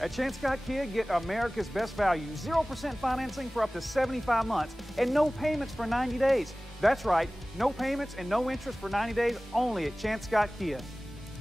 At Chantz Scott Kia, get America's best value 0% financing for up to 75 months and no payments for 90 days. That's right, no payments and no interest for 90 days only at Chantz Scott Kia.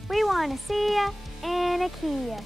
We want to see you in a Kia.